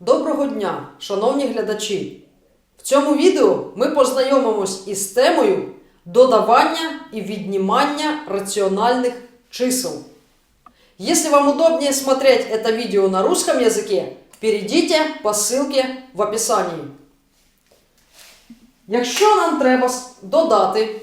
Доброго дня, шановні глядачі! В цьому відео ми познайомимось із темою додавання и віднімання раціональних чисел. Если вам удобнее смотреть это видео на русском языке, перейдите по ссылке в описании. Якщо нам треба с- додати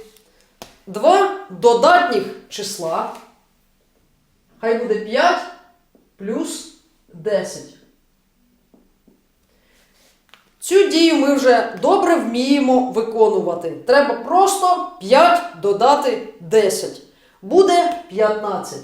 два додатніх числа, хай буде 5 плюс 10. Цю дію ми вже добре вміємо виконувати. Треба просто 5 додати 10. Буде 15.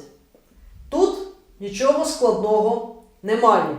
Тут нічого складного немає.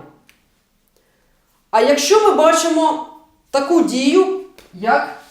А якщо ми бачимо таку дію, як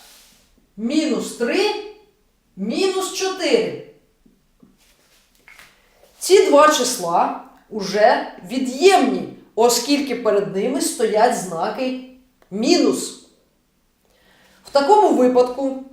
мінус 3, мінус 4. Ці два числа уже від'ємні, оскільки перед ними стоять знаки мінус. В такому випадку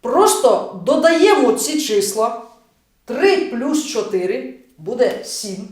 просто додаємо ці числа. 3 плюс 4 буде 7.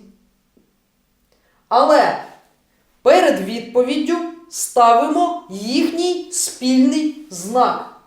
Але перед відповіддю ставимо їхній спільний знак.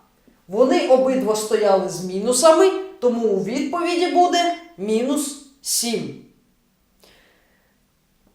Вони обидва стояли з мінусами, тому у відповіді буде мінус 7.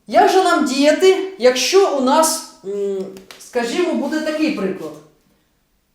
Як же нам діяти, якщо у нас, скажімо, буде такий приклад?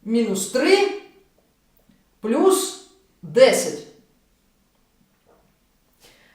Мінус 3 плюс 10.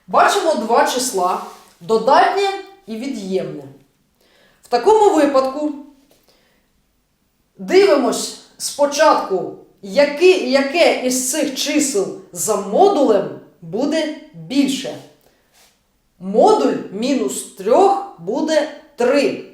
Бачимо два числа додатнє і від'ємне. В такому випадку дивимось спочатку, яке, яке із цих чисел за модулем буде більше. Модуль мінус 3 буде 3.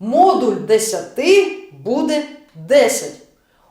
Модуль 10 буде 10.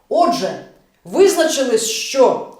Отже, визначилось, що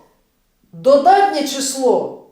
додатнє число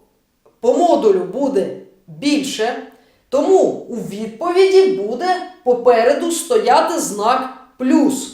по модулю буде більше, тому у відповіді буде попереду стояти знак плюс.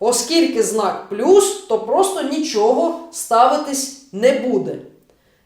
Оскільки знак плюс, то просто нічого ставитись не буде.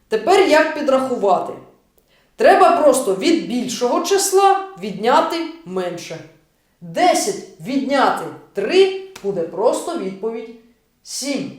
Тепер як підрахувати? Треба просто від більшого числа відняти менше. 10 відняти 3 буде просто відповідь 7.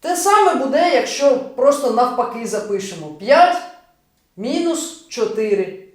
Те саме буде, якщо просто навпаки запишемо 5 мінус 4.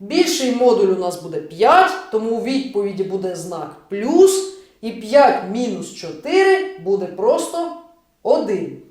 Більший модуль у нас буде 5, тому у відповіді буде знак плюс. І 5 мінус 4 буде просто 1.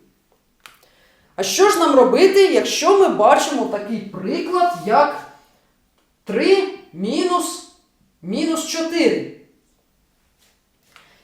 А що ж нам робити, якщо ми бачимо такий приклад, як 3 мінус мінус 4?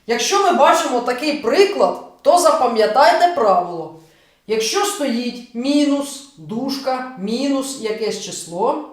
Якщо ми бачимо такий приклад, то запам'ятайте правило. Якщо стоїть мінус, дужка, мінус якесь число,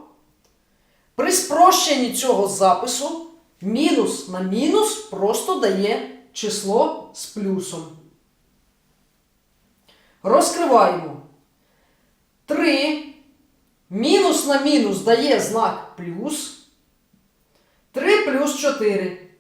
при спрощенні цього запису мінус на мінус просто дає число з плюсом. Розкриваємо. 3 мінус на мінус дає знак плюс. 3 плюс 4.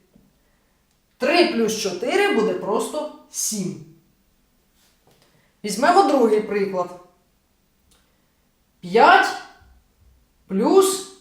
3 плюс 4 буде просто 7. Візьмемо другий приклад. 5 плюс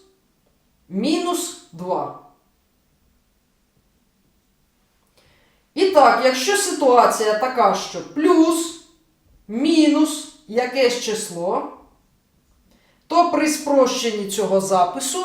мінус 2. І так, якщо ситуація така, що плюс, мінус якесь число, то при спрощенні цього запису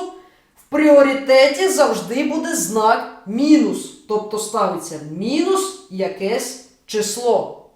в пріоритеті завжди буде знак мінус. Тобто ставиться мінус якесь число.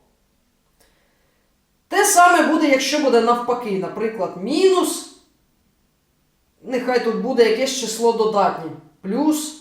Те саме буде, якщо буде навпаки, наприклад, мінус. Нехай тут буде якесь число додатнє. Плюс.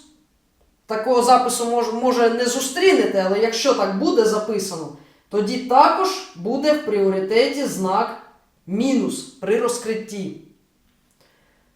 Такого запису може, не зустрінете, але якщо так буде записано, тоді також буде в пріоритеті знак мінус при розкритті.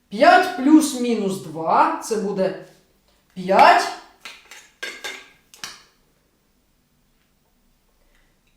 5 плюс мінус 2 це буде 5.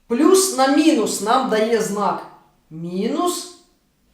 Плюс на мінус нам дає знак мінус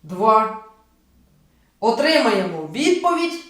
2. Отримаємо відповідь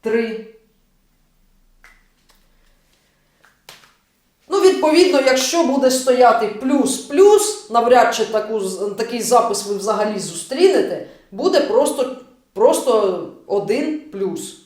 3. Відповідно, якщо буде стояти плюс-плюс, навряд чи таку, такий запис ви взагалі зустрінете, буде просто, просто 1 плюс.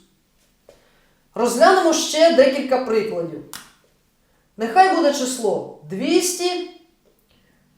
Розглянемо ще декілька прикладів. Нехай буде число 200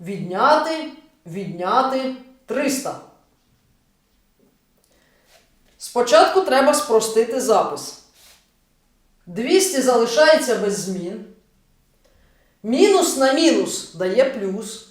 відняти, відняти 300. Спочатку треба спростити запис. 200 залишається без змін. Мінус на мінус дає плюс.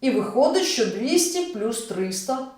І виходить, що 200 плюс 300.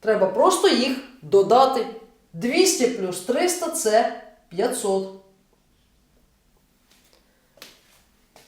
Треба просто їх додати. 200 плюс 300 це 500.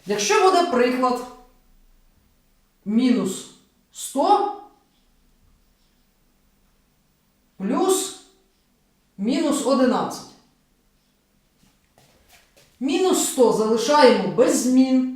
Якщо буде приклад мінус 100 плюс мінус 11. Мінус 100 залишаємо без змін.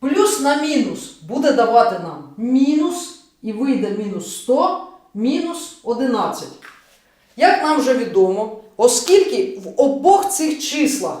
Плюс на мінус буде давати нам мінус, і вийде мінус 100, мінус 11. Як нам вже відомо, оскільки в обох цих числах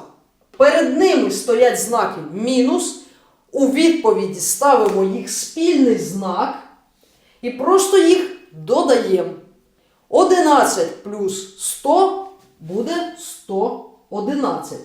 перед ними стоять знаки мінус, у відповіді ставимо їх спільний знак і просто їх додаємо. 11 плюс 100 буде 111.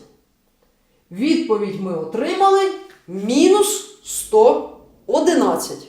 Відповідь ми отримали мінус 111.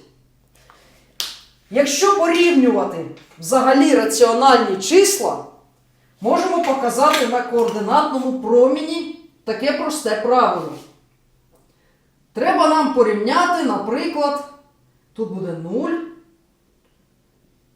Якщо порівнювати взагалі раціональні числа, можемо показати на координатному проміні таке просте правило. Треба нам порівняти, наприклад, тут буде 0,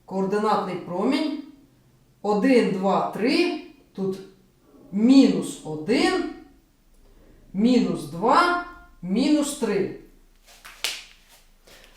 координатний промінь. 1, 2, 3, тут мінус 1, мінус 2, мінус 3.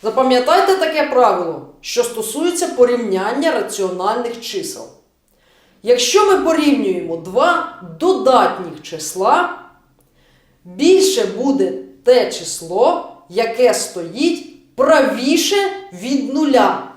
Запам'ятайте таке правило, що стосується порівняння раціональних чисел. Якщо ми порівнюємо два додатніх числа, більше буде те число, яке стоїть правіше від нуля.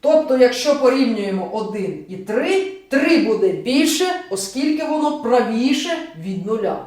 Тобто, якщо порівнюємо 1 і 3, 3 буде більше, оскільки воно правіше від нуля.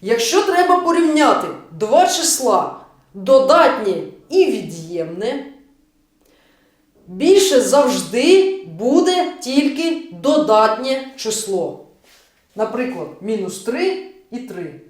Якщо треба порівняти два числа додатнє і від'ємне, більше завжди буде тільки додатнє число. Наприклад, мінус 3 і 3.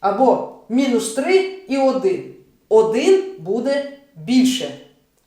Або мінус 3 і 1. 1 буде більше,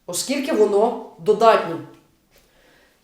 оскільки воно додатнє.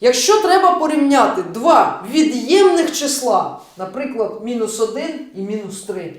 Якщо треба порівняти два від'ємних числа, наприклад, мінус 1 і мінус 3,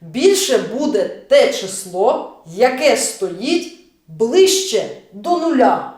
більше буде те число, яке стоїть ближче до нуля.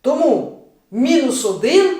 Тому мінус 1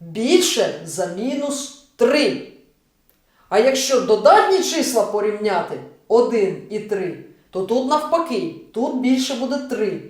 більше за мінус 3. А якщо додатні числа порівняти 1 і 3, то тут навпаки, тут більше буде 3.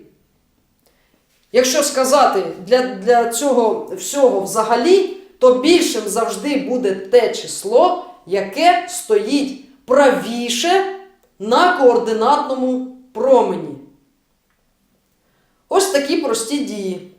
Якщо сказати для, для цього всього взагалі, то більшим завжди буде те число, яке стоїть правіше на координатному промені. Ось такі прості дії,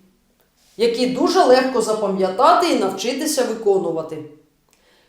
які дуже легко запам'ятати і навчитися виконувати.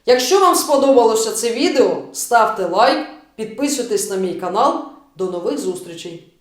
Якщо вам сподобалося це відео, ставте лайк, підписуйтесь на мій канал. До нових зустрічей!